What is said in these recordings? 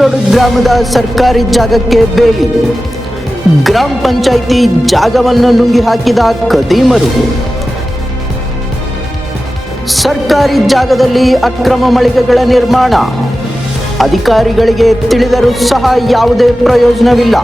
ಬಿಳಿಚೋಡು ಗ್ರಾಮದ ಸರ್ಕಾರಿ ಜಾಗಕ್ಕೆ ಬೇಲಿ. ಗ್ರಾಮ ಪಂಚಾಯಿತಿ ಜಾಗವನ್ನು ನುಂಗಿ ಹಾಕಿದ ಕದೀಮರು ಸರ್ಕಾರಿ ಜಾಗದಲ್ಲಿ ಅಕ್ರಮ ಮಳಿಗೆಗಳ ನಿರ್ಮಾಣ. ಅಧಿಕಾರಿಗಳಿಗೆ ತಿಳಿದರೂ ಸಹ ಯಾವುದೇ ಪ್ರಯೋಜನವಿಲ್ಲ.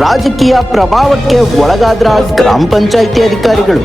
ರಾಜಕೀಯ ಪ್ರಭಾವಕ್ಕೆ ಒಳಗಾದ್ರ ಗ್ರಾಮ ಪಂಚಾಯಿತಿ ಅಧಿಕಾರಿಗಳು.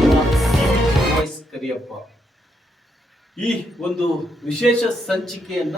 ಈ ಒಂದು ವಿಶೇಷ ಸಂಚಿಕೆಯನ್ನ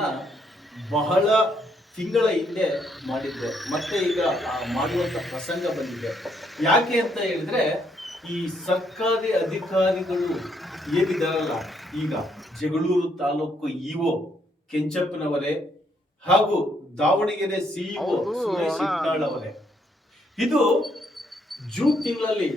ಬಹಳ ತಿಂಗಳ ಹಿಂದೆ ಮಾಡಿದ್ದೆ. ಮತ್ತೆ ಈಗ ಆ ಮಾಡುವಂತ ಪ್ರಸಂಗ ಬಂದಿದೆ. ಯಾಕೆ ಅಂತ ಹೇಳಿದ್ರೆ ಈ ಸರ್ಕಾರಿ ಅಧಿಕಾರಿಗಳು ಏನಿದಾರಲ್ಲ ಈಗ ಜಗಳೂರು ತಾಲೂಕು ಇಒ ಕೆಂಚಪ್ಪನವರೇ ಹಾಗೂ ದಾವಣಗೆರೆ ಸಿಇಒ ಸುರೇಶ್ ಇಟ್ನಾಳ್ ಅವರೇ ಇದು ಜೂನ್ ತಿಂಗಳಲ್ಲಿ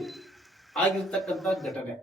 ಆಗಿರ್ತಕ್ಕಂಥ ಘಟನೆ.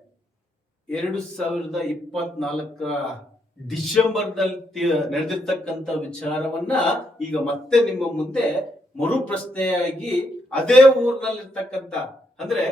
ಎರಡು ಸಾವಿರದ ಇಪ್ಪತ್ನಾಲ್ಕರ ಡಿಸೆಂಬರ್ನಲ್ಲಿ ನಲ್ಲಿ ನಡೆದಿರ್ತಕ್ಕಂಥ ವಿಚಾರವನ್ನ ಈಗ ಮತ್ತೆ ನಿಮ್ಮ ಮುಂದೆ ಮರು ಪ್ರಶ್ನೆಯಾಗಿ ಅದೇ ಊರಿನಲ್ಲಿರ್ತಕ್ಕಂಥ, ಅಂದ್ರೆ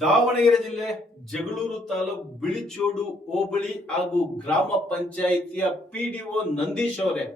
ದಾವಣಗೆರೆ ಜಿಲ್ಲೆ, ಜಗಳೂರು ತಾಲೂಕ್ ಬಿಳಿಚೋಡು, ಹೋಬಳಿ ಹಾಗೂ ಗ್ರಾಮ ಪಂಚಾಯಿತಿಯ ಪಿಡಿಒ ನಂದೀಶ್ ಅವರೇ,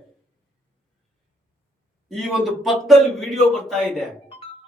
ಈ ಒಂದು ಪಕ್ಕದಲ್ಲಿ ವಿಡಿಯೋ ಬರ್ತಾ ಇದೆ.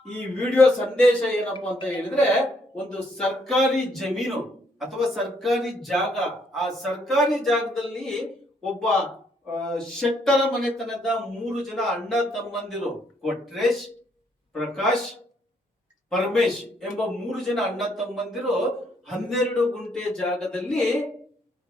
ಈ ವಿಡಿಯೋ ಸಂದೇಶ ಏನಪ್ಪಾ ಅಂತ ಹೇಳಿದ್ರೆ, ಒಂದು ಸರ್ಕಾರಿ ಜಮೀನು ಅಥವಾ ಸರ್ಕಾರಿ ಜಾಗ, ಆ ಸರ್ಕಾರಿ ಜಾಗದಲ್ಲಿ ಒಬ್ಬ ಶೆಟ್ಟರ ಮನೆತನದ ಮೂರು ಜನ ಅಣ್ಣ ತಮ್ಮಂದಿರು ಕೊಟ್ರೇಶ್, ಪ್ರಕಾಶ್, ಪರಮೇಶ್ ಎಂಬ ಮೂರು ಜನ ಅಣ್ಣ ತಮ್ಮಂದಿರು ಹನ್ನೆರಡು ಗುಂಟೆ ಜಾಗದಲ್ಲಿ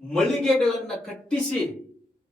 ಮಳಿಗೆಗಳನ್ನ ಕಟ್ಟಿಸಿ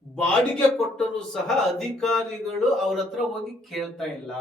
ಬಾಡಿಗೆ ಕೊಟ್ಟರು ಸಹ ಅಧಿಕಾರಿಗಳು ಅವರ ಹತ್ರ ಹೋಗಿ ಕೇಳ್ತಾ ಇಲ್ಲ.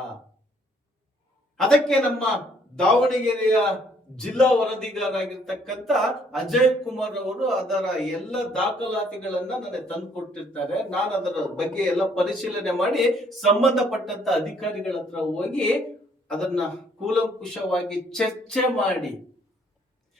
ಅದಕ್ಕೆ ನಮ್ಮ ದಾವಣಗೆರೆಯ ಜಿಲ್ಲಾ ವರದಿಗಾರಾಗಿರ್ತಕ್ಕಂಥ ಅಜಯ್ ಕುಮಾರ್ ಅವರು ಅದರ ಎಲ್ಲ ದಾಖಲಾತಿಗಳನ್ನ ನನಗೆ ತಂದು ಕೊಟ್ಟಿರ್ತಾರೆ ನಾನು ಅದರ ಬಗ್ಗೆ ಎಲ್ಲ ಪರಿಶೀಲನೆ ಮಾಡಿ ಸಂಬಂಧಪಟ್ಟಂತ ಅಧಿಕಾರಿಗಳ ಹತ್ರ ಹೋಗಿ ಅದನ್ನ ಕೂಲಂಕುಷವಾಗಿ ಚರ್ಚೆ ಮಾಡಿ.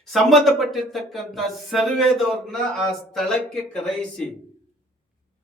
ಸಂಬಂಧಪಟ್ಟಿರ್ತಕ್ಕಂಥ ಸರ್ವೇದವ್ರನ್ನ ಆ ಸ್ಥಳಕ್ಕೆ ಕರೆಯಿಸಿ.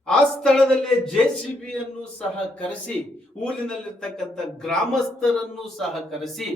ಆ ಸ್ಥಳದಲ್ಲೇ ಜೆ ಸಿ ಅನ್ನು ಸಹ ಕರೆಸಿ, ಊರಿನಲ್ಲಿರ್ತಕ್ಕಂಥ ಗ್ರಾಮಸ್ಥರನ್ನು ಸಹ ಕರೆಸಿ.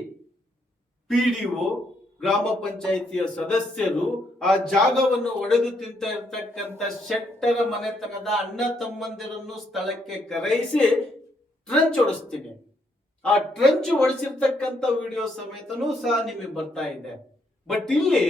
ಪಿಡಿಒ ಗ್ರಾಮ ಪಂಚಾಯಿತಿಯ ಸದಸ್ಯರು ಆ ಜಾಗವನ್ನು ಒಡೆದು ತಿಂತ ಇರ್ತಕ್ಕಂಥ ಶೆಟ್ಟರ ಮನೆತನದ ಅಣ್ಣ ತಮ್ಮಂದಿರನ್ನು ಸ್ಥಳಕ್ಕೆ ಕರೆಯಿಸಿ ಟ್ರಂಚ್ ಒಡಿಸ್ತೀನಿ ಆ ಟ್ರಂಚ್ ಒಡಿಸಿರ್ತಕ್ಕಂಥ ವಿಡಿಯೋ ಸಮೇತನೂ ಸಹ ನಿಮಗೆ ಬರ್ತಾ ಇದೆ. ಬಟ್ ಇಲ್ಲಿ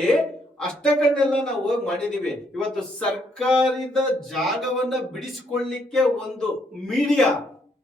ಅಷ್ಟಕನ್ನೆಲ್ಲ ನಾವು ಹೋಗಿ ಮಾಡಿದೀವಿ. ಇವತ್ತು ಸರ್ಕಾರದ ಜಾಗವನ್ನ ಬಿಡಿಸಿಕೊಳ್ಳಿಕ್ಕೆ ಒಂದು ಮೀಡಿಯಾ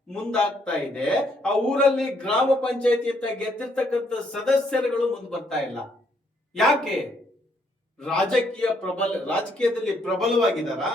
ಮುಂದಾಗ್ತಾ ಇದೆ. ಆ ಊರಲ್ಲಿ ಗ್ರಾಮ ಪಂಚಾಯತಿ ಅಂತ ಗೆದ್ದಿರ್ತಕ್ಕಂಥ ಸದಸ್ಯರುಗಳು ಮುಂದೆ ಬರ್ತಾ ಇಲ್ಲ. ಯಾಕೆ? ರಾಜಕೀಯ ಪ್ರಬಲ, ರಾಜಕೀಯದಲ್ಲಿ ಪ್ರಬಲವಾಗಿದಾರಾ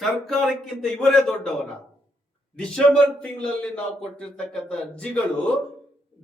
ಸರ್ಕಾರಕ್ಕಿಂತ ಇವರೇ ದೊಡ್ಡವರ? ಡಿಸೆಂಬರ್ ತಿಂಗಳಲ್ಲಿ ನಾವು ಕೊಟ್ಟಿರ್ತಕ್ಕಂಥ ಅರ್ಜಿಗಳು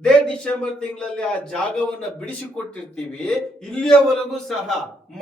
ದೇ ಡಿಸೆಂಬರ್ ತಿಂಗಳಲ್ಲಿ ಆ ಜಾಗವನ್ನ ಬಿಡಿಸಿಕೊಟ್ಟಿರ್ತೀವಿ, ಇಲ್ಲಿಯವರೆಗೂ ಸಹ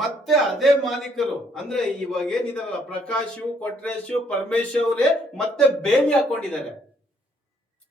ಮತ್ತೆ ಅದೇ ಮಾಲೀಕರು, ಅಂದ್ರೆ ಇವಾಗ ಏನಿದಾರಲ್ಲ ಪ್ರಕಾಶು, ಕೊಟ್ರೇಶು, ಪರಮೇಶ್ ಅವರೇ ಮತ್ತೆ ಬೇಲಿ ಹಾಕೊಂಡಿದ್ದಾರೆ.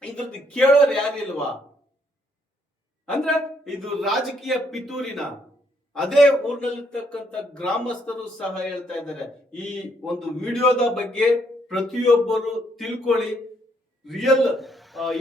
ಇದ್ರದ್ದು ಕೇಳೋರು ಯಾರಿಲ್ವಾ? ಅಂದ್ರೆ ಇದು ರಾಜಕೀಯ ಪಿತೂರಿನ, ಅದೇ ಊರಿನಲ್ಲಿರ್ತಕ್ಕಂಥ ಗ್ರಾಮಸ್ಥರು ಸಹ ಹೇಳ್ತಾ ಇದ್ದಾರೆ. ಈ ಒಂದು ವಿಡಿಯೋದ ಬಗ್ಗೆ ಪ್ರತಿಯೊಬ್ಬರು ತಿಳ್ಕೊಳ್ಳಿ. ರಿಯಲ್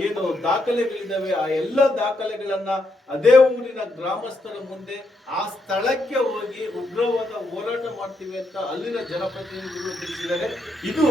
ಏನು ದಾಖಲೆಗಳಿದ್ದಾವೆ, ಆ ಎಲ್ಲ ದಾಖಲೆಗಳನ್ನ ಅದೇ ಊರಿನ ಗ್ರಾಮಸ್ಥರ ಮುಂದೆ ಆ ಸ್ಥಳಕ್ಕೆ ಹೋಗಿ ಉಗ್ರವಾದ ಹೋರಾಟ ಮಾಡ್ತೀವಿ ಅಂತ ಅಲ್ಲಿನ ಜನಪ್ರತಿನಿಧಿಗಳು ತಿಳಿಸಿದ್ದಾರೆ. ಇದು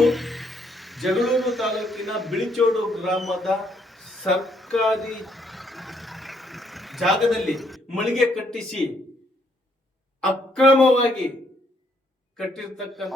ಜಗಳೂರು ತಾಲೂಕಿನ ಬಿಳಿಚೋಡು ಗ್ರಾಮದ ಸರ್ಕಾರಿ ಜಾಗದಲ್ಲಿ ಮಳಿಗೆ ಕಟ್ಟಿಸಿ ಅಕ್ರಮವಾಗಿ ಕಟ್ಟಿರ್ತಕ್ಕಂಥ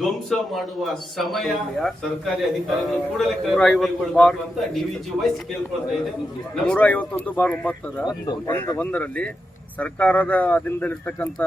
ಧ್ವಂಸ ಮಾಡುವ ಸಮಯ ಸರ್ಕಾರಿ ಅಧಿಕಾರಿಗಳು ಕೂಡಲೇ ಕ್ರಮ ಕೈಗೊಳ್ಳಬೇಕು ಅಂತ ಡಿವಿಜಿ ವೈಸ್ ಕೇಳ್ಕೊಳ್ತಾ ಇದೆ. ನೂರ ಐವತ್ತೊಂದು ಬಾರ್ ಒಂಬತ್ತರ. ಒಂದು ಒಂದರಲ್ಲಿ ಸರ್ಕಾರದ ಅಧೀನದಲ್ಲಿರ್ತಕ್ಕಂಥ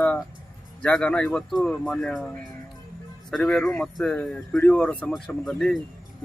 ಜಾಗನ ಇವತ್ತು ಮಾನ್ಯ ಸರ್ವೇರು ಮತ್ತು ಪಿ ಡಿ ಅವರ ಸಮಕ್ಷಮದಲ್ಲಿ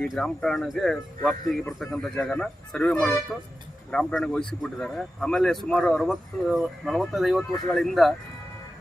ಈ ಗ್ರಾಮ ಠಾಣೆಗೆ ವ್ಯಾಪ್ತಿಗೆ ಬರ್ತಕ್ಕಂಥ ಜಾಗನ ಸರ್ವೆ ಮಾಡಿಬಿಟ್ಟು ಗ್ರಾಮ ಠಾಣೆಗೆ ವಹಿಸಿಕೊಟ್ಟಿದ್ದಾರೆ. ಆಮೇಲೆ ಸುಮಾರು ಅರವತ್ತು ನಲವತ್ತೈದು ಐವತ್ತು ವರ್ಷಗಳ ಹಿಂದ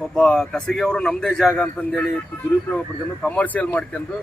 ಒಬ್ಬ ಖಸಗಿ ಅವರು ನಮ್ಮದೇ ಜಾಗ ಅಂತಂದೇಳಿ ದುರುಪಯೋಗ ಪಡ್ಕೊಂಡು ಕಮರ್ಷಿಯಲ್ ಮಾಡ್ಕೊಂಡು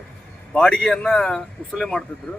ಬಾಡಿಗೆಯನ್ನು ಉಸುಲೆ ಮಾಡ್ತಿದ್ರು.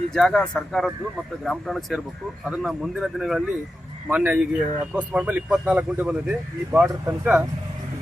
ಈ ಜಾಗ ಸರ್ಕಾರದ್ದು ಮತ್ತು ಗ್ರಾಮ ಠಾಣೆಗೆ ಸೇರಬೇಕು. ಅದನ್ನು ಮುಂದಿನ ದಿನಗಳಲ್ಲಿ ಮಾನ್ಯ ಈಗ ಅಡ್ವಸ್ಟ್ ಮಾಡಿದ್ಮೇಲೆ ಇಪ್ಪತ್ನಾಲ್ಕು ಗಂಟೆ ಬಂದಿದೆ. ಈ ಬಾರ್ಡರ್ ತನಕ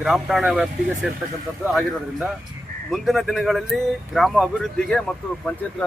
ಗ್ರಾಮ ಠಾಣೆ ವ್ಯಾಪ್ತಿಗೆ ಸೇರ್ತಕ್ಕಂಥದ್ದು ಆಗಿರೋದ್ರಿಂದ ಮುಂದಿನ ದಿನಗಳಲ್ಲಿ ಗ್ರಾಮ ಅಭಿವೃದ್ಧಿಗೆ ಮತ್ತು ಪಂಚಾಯತ್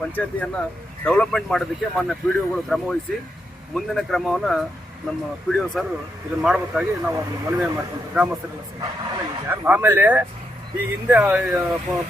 ಪಂಚಾಯತಿಯನ್ನು ಡೆವಲಪ್ಮೆಂಟ್ ಮಾಡೋದಕ್ಕೆ ಮಾನ್ಯ ಪಿ ಡಿ ಒಗಳು ಕ್ರಮವಹಿಸಿ ಮುಂದಿನ ಕ್ರಮವನ್ನು ನಮ್ಮ ಪಿ ಡಿ ಒ ಸರ್ ಇದನ್ನು ಮಾಡಬೇಕಾಗಿ ನಾವು ಒಂದು ಮನವಿ ಮಾಡ್ಕೊಂತೀವಿ ಗ್ರಾಮಸ್ಥರೆಲ್ಲ ಸೇರಿ. ಆಮೇಲೆ ಈ ಹಿಂದೆ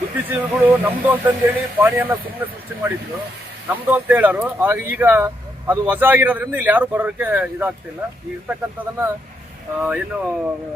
ಬುದ್ಧಿಜೀವಿಗಳು ನಮ್ದು ಅಂತಂದೇಳಿ ಪಾಣಿಯನ್ನ ಸುಮ್ಮನೆ ಸೃಷ್ಟಿ ಮಾಡಿದ್ರು. ನಮ್ದು ಅಂತ ಹೇಳಾರು ಆಗ ಈಗ ಅದು ವಜಾ ಆಗಿರೋದ್ರಿಂದ ಇಲ್ಲಿ ಯಾರು ಬರೋಕ್ಕೆ ಇದಾಗ್ತಿಲ್ಲ. ಈ ಇರ್ತಕ್ಕಂಥದನ್ನು ಏನು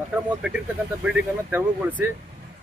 ಅಕ್ರಮವಾಗಿ ಕಟ್ಟಿರ್ತಕ್ಕಂಥ ಬಿಲ್ಡಿಂಗ್ ಅನ್ನ ತೆರವುಗೊಳಿಸಿ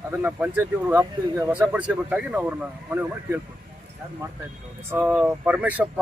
ಅದನ್ನ ಪಂಚಾಯತಿ ಅವರು ವ್ಯಾಪ್ತಿಗೆ ವಶಪಡಿಸಬೇಕಾಗಿ ನಾವು ಅವ್ರನ್ನ ಮನವಿ ಮಾಡಿ ಕೇಳ್ಕೊಂಡು ಯಾರು ಮಾಡ್ತಾ ಇದ್ರು ಆ, ಪರಮೇಶಪ್ಪ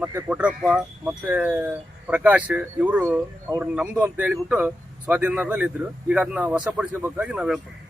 ಮತ್ತೆ ಕೊಟ್ರಪ್ಪ ಮತ್ತೆ ಪ್ರಕಾಶ್ ಇವರು ಅವ್ರನ್ನ ನಮ್ದು ಅಂತ ಹೇಳಿಬಿಟ್ಟು ಸ್ವಾಧೀನದಲ್ಲಿ ಇದ್ರು ಈಗ ಅದನ್ನ ವಶಪಡಿಸಬೇಕಾಗಿ ನಾವು ಹೇಳ್ತೀವಿ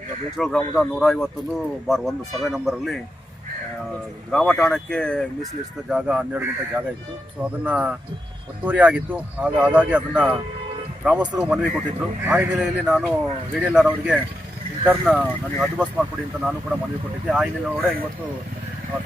ಈಗ ಬೀಚೋಳ ಗ್ರಾಮದ ನೂರ ಐವತ್ತೊಂದು ಬಾರ್ ಒಂದು ಸರ್ವೆ ನಂಬರಲ್ಲಿ ಗ್ರಾಮ ಠಾಣಕ್ಕೆ ಮೀಸಲಿಸಿದ ಜಾಗ ಹನ್ನೆರಡು ಗಂಟೆ ಜಾಗ ಇತ್ತು. ಸೊ ಅದನ್ನು ಒತ್ತುವರಿ ಆಗಿತ್ತು. ಆಗ ಹಾಗಾಗಿ ಅದನ್ನು ಗ್ರಾಮಸ್ಥರು ಮನವಿ ಕೊಟ್ಟಿದ್ದರು ಆ ಹಿನ್ನೆಲೆಯಲ್ಲಿ ನಾನು ವಿ ಡಿ ಎಲ್ ಆರ್ ಅವರಿಗೆ ಇಂಟರ್ನ್ ನನಗೆ ಹದ್ದುಬಸ್ ಮಾಡಿಕೊಡಿ ಅಂತ ನಾನು ಕೂಡ ಮನವಿ ಕೊಟ್ಟಿದ್ದೆ. ಆ ಹಿನ್ನೆಲೆ ಇವತ್ತು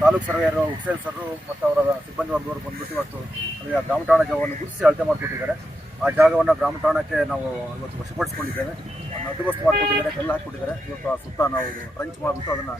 ತಾಲೂಕು ಸರ್ವೇಯರ್ ಹುಸೇನ್ ಸರ್ ಮತ್ತು ಅವರ ಸಿಬ್ಬಂದಿ ವರ್ಗದವರು ಬಂದ್ಬಿಟ್ಟು ಇವತ್ತು ನನಗೆ ಆ ಗ್ರಾಮ ಠಾಣಾ ಜಾಗವನ್ನು ಗುರುತಿಸಿ ಅಳತೆ ಮಾಡಿಕೊಟ್ಟಿದ್ದಾರೆ. ಆ ಜಾಗವನ್ನು ಗ್ರಾಮ ಠಾಣಕ್ಕೆ ನಾವು ಇವತ್ತು ವಶಪಡಿಸ್ಕೊಂಡಿದ್ದೇವೆ. ಅದನ್ನು ಹದ್ದುಬಸ್ತು ಮಾಡಿಕೊಟ್ಟಿದ್ದಾರೆ, ಕಲ್ಲು ಹಾಕಿಕೊಟ್ಟಿದ್ದಾರೆ. ಇವತ್ತು ಆ ಸುತ್ತ ನಾವು ಟ್ರಂಚ್ ಮಾಡಿಬಿಟ್ಟು ಅದನ್ನು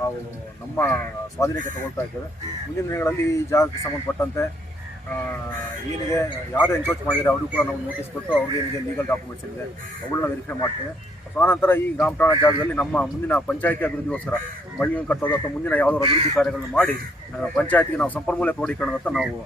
ನಾವು ನಮ್ಮ ಸ್ವಾಧೀನಕ್ಕೆ ತಗೊಳ್ತಾ ಇದ್ದೇವೆ. ಮುಂದಿನ ದಿನಗಳಲ್ಲಿ ಈ ಜಾಗಕ್ಕೆ ಸಂಬಂಧಪಟ್ಟಂತೆ ಏನಿದೆ, ಯಾರು ಎನ್ಕ್ರೋಚ್ ಮಾಡಿದರೆ ಅವರು ಕೂಡ ನಾವು ನೋಟಿಸ್ ಕೊಟ್ಟು ಅವ್ರಿಗೆ ಏನಿದೆ ಲೀಗಲ್ ಡಾಕ್ಯುಮೆಂಟ್ಸ್ ಇದೆ ಅವುಗಳನ್ನ ವೆರಿಫೈ ಮಾಡ್ತೇವೆ. ಆನಂತರ ಈ ಗ್ರಾಮ ಠಾಣಾ ಜಾಗದಲ್ಲಿ ನಮ್ಮ ಮುಂದಿನ ಪಂಚಾಯತಿ ಅಭಿವೃದ್ಧಿಗೋಸ್ಕರ ಮಳಿಗೆ ಕಟ್ಟೋದು ಅಥವಾ ಮುಂದಿನ ಯಾವುದಾದ್ರು ಅಭಿವೃದ್ಧಿ ಕಾರ್ಯಗಳನ್ನು ಮಾಡಿ ಪಂಚಾಯತಿಗೆ ನಾವು ಸಂಪನ್ಮೂಲ ಕ್ರೋಢೀಕರಣದತ್ತ ನಾವು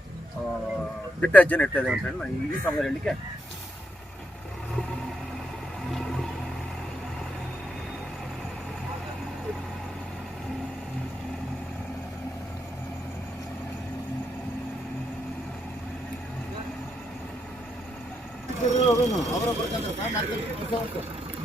ದಿಟ್ಟ ಹೆಜ್ಜೆನ ಇಟ್ಟಿದ್ದೇವೆ ಅಂತ ಹೇಳಿ ಈ ಸಮಯದಲ್ಲಿ ಹೇಳಲಿಕ್ಕೆ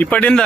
ಇಪ್ಪಟ್ಟಿಂದ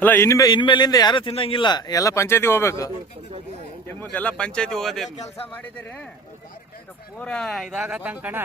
ಅಲ್ಲ ಇನ್ಮೇ ಇನ್ಮೇಲಿಂದ ಯಾರು ತಿನ್ನಂಗಿಲ್ಲ. ಎಲ್ಲ ಪಂಚಾಯತಿ ಹೋಗ್ಬೇಕು. ಎಲ್ಲ ಪಂಚಾಯತಿ ಹೋಗೋದೇ ಕೆಲಸ ಮಾಡಿದಿರಿ ಪೂರ ಇದಾಗತ್ತಂಗ ಕಣ.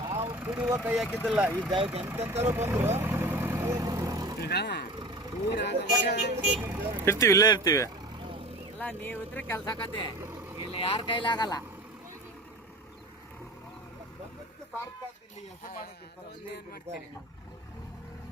ನಾವು ಕುಡಿಯುವ ಕೈ ಹಾಕಿದ್ದಿಲ್ಲ ಈ ಜಾಗಕ್ಕೆ ಎಂತೆಂತಾರು ಬಂದ್ರು. ಇರ್ತೀವಿ ಇಲ್ಲೇ ಇರ್ತೀವಿ. ಇಲ್ಲ ನೀವು ಇದ್ರೆ ಕೆಲಸ ಕತೆ. ಇಲ್ಲಿ ಯಾರ ಕೈಲಾಗಲ್ಲ.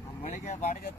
ನಮ್ಮ ಮಳೆಗೆ ಬಾಡಿಗೆ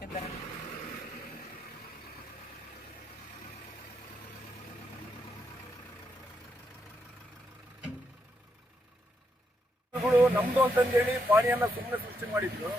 ನಮ್ದು ಅಂತಂದೇಳಿ ಪಾಣಿಯನ್ನ ಸುಮ್ಮನೆ ಸೃಷ್ಟಿ ಮಾಡಿದ್ರು.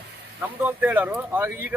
ನಮ್ದು ಅಂತ ಹೇಳಾರು. ಆಗ ಈಗ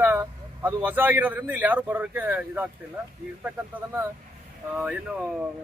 ಅದು ವಜಾ ಆಗಿರೋದ್ರಿಂದ ಇಲ್ಲಿ ಯಾರು ಬರೋಕೆ ಇದಾಗ್ತಿಲ್ಲ. ಈ ಇರ್ತಕ್ಕಂಥದನ್ನ ಆ, ಏನು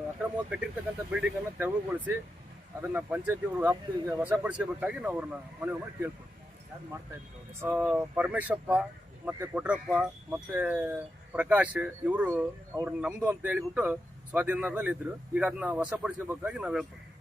ಅಕ್ರಮವಾಗಿ ಕಟ್ಟಿರ್ತಕ್ಕಂಥ ಬಿಲ್ಡಿಂಗ್ ಅನ್ನ ತೆರವುಗೊಳಿಸಿ ಅದನ್ನ ಪಂಚಾಯತಿ ಅವರು ವ್ಯಾಪ್ತಿಗೆ ವಶಪಡಿಸಬೇಕಾಗಿ ನಾವು ಅವ್ರನ್ನ ಮನವಿ ಮಾಡಿ ಕೇಳ್ಕೊಡ್ತೀವಿ ಯಾರು ಮಾಡ್ತಾ ಇದ್ರು ಆ, ಪರಮೇಶಪ್ಪ ಮತ್ತೆ ಕೊಟ್ರಪ್ಪ ಮತ್ತೆ ಪ್ರಕಾಶ್ ಇವರು ಅವ್ರನ್ನ ನಮ್ದು ಅಂತ ಹೇಳಿಬಿಟ್ಟು ಸ್ವಾಧೀನದಲ್ಲಿ ಇದ್ರು. ಈಗ ಅದನ್ನ ವಶಪಡಿಸಬೇಕಾಗಿ ನಾವು ಹೇಳ್ಕೊಡ್ತೀವಿ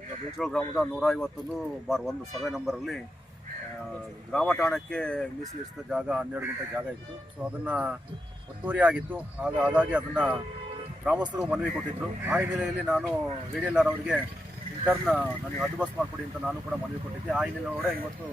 ಈಗ ಬೀಚೋಳ ಗ್ರಾಮದ ನೂರ ಐವತ್ತೊಂದು ಬಾರ್ ಒಂದು ಸರ್ವೆ ನಂಬರಲ್ಲಿ ಅಲ್ಲಿ ಗ್ರಾಮ ಠಾಣಕ್ಕೆ ಮೀಸಲಿಸಿದ ಜಾಗ ಹನ್ನೆರಡು ಗಂಟೆ ಜಾಗ ಇತ್ತು. ಸೊ ಅದನ್ನು ಒತ್ತುವರಿ ಆಗಿತ್ತು ಆಗ ಹಾಗಾಗಿ ಅದನ್ನು ಗ್ರಾಮಸ್ಥರು ಮನವಿ ಕೊಟ್ಟಿದ್ದರು ಆ ಹಿನ್ನೆಲೆಯಲ್ಲಿ ನಾನು ಡಿ ಎಲ್ ಆರ್ ಅವರಿಗೆ ಇಂಟರ್ನ್ ನನಗೆ ಹದ್ದುಬಸ್ ಮಾಡಿಕೊಡಿ ಅಂತ ನಾನು ಕೂಡ ಮನವಿ ಕೊಟ್ಟಿದ್ದೆ. ಆ ಹಿನ್ನೆಲೆಯೊಳಗೆ ಇವತ್ತು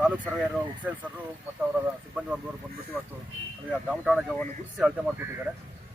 ತಾಲೂಕು ಸರ್ವೇಯರ್ ಉಪಸೇಲ್ ಸರ್ರು ಮತ್ತು ಅವರ ಸಿಬ್ಬಂದಿ ವರ್ಗದವರು ಬಂದ್ಬಿಟ್ಟು ಇವತ್ತು ನನಗೆ ಆ ಗ್ರಾಮ ಠಾಣ ಜಾಗವನ್ನು ಗುರುತಿಸಿ ಅಳತೆ ಮಾಡಿಕೊಟ್ಟಿದ್ದಾರೆ.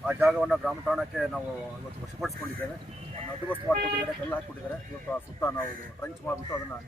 ಆ ಜಾಗವನ್ನು ಗ್ರಾಮ ಠಾಣಕ್ಕೆ ನಾವು ಇವತ್ತು ವಶಪಡಿಸ್ಕೊಂಡಿದ್ದೇವೆ. ಅದನ್ನು ಹದ್ದುಬಸ್ತು ಮಾಡಿಕೊಟ್ಟಿದ್ದಾರೆ, ಕಲ್ಲು ಹಾಕಿಕೊಟ್ಟಿದ್ದಾರೆ. ಇವತ್ತು ಆ ಸುತ್ತ ನಾವು ಟ್ರಂಚ್ ಮಾಡಿಬಿಟ್ಟು ಅದನ್ನು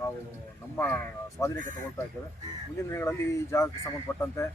ನಾವು ನಮ್ಮ ಸ್ವಾಧೀನಕ್ಕೆ ತಗೊಳ್ತಾ ಇದ್ದೇವೆ. ಮುಂದಿನ ದಿನಗಳಲ್ಲಿ ಈ ಜಾಗಕ್ಕೆ ಸಂಬಂಧಪಟ್ಟಂತೆ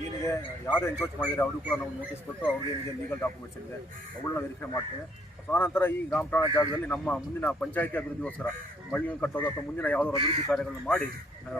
ಏನಿದೆ ಯಾರು ಎನ್ಕ್ರೋಚ್ ಮಾಡಿದ್ದಾರೆ ಅವರು ಕೂಡ ನಾವು ನೋಟಿಸ್ ಕೊಟ್ಟು ಅವ್ರಿಗೆ ಏನಿದೆ ಲೀಗಲ್ ಡಾಕ್ಯುಮೆಂಟ್ಸ್ ಇದೆ ಅವುಗಳನ್ನ ವೆರಿಫೈ ಮಾಡ್ತೇವೆ. ಆನಂತರ ಈ ಗ್ರಾಮ ಠಾಣಾ ಜಾಗದಲ್ಲಿ ನಮ್ಮ ಮುಂದಿನ ಪಂಚಾಯತಿ ಅಭಿವೃದ್ಧಿಗೋಸ್ಕರ ಮಳ್ಳಿ ಕಟ್ಟೋದು ಅಥವಾ ಮುಂದಿನ ಯಾವುದೋ ಅಭಿವೃದ್ಧಿ ಕಾರ್ಯಗಳನ್ನು ಮಾಡಿ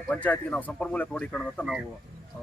ಪಂಚಾಯತಿಗೆ ನಾವು ಸಂಪನ್ಮೂಲ ಕ್ರೋಢೀಕರಣದತ್ತ ನಾವು ಆ,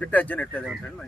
ದಿಟ್ಟ ಹೆಜ್ಜೆನ ಇಟ್ಟಿದ್ದೇವೆ ಅಂತ ಹೇಳಿ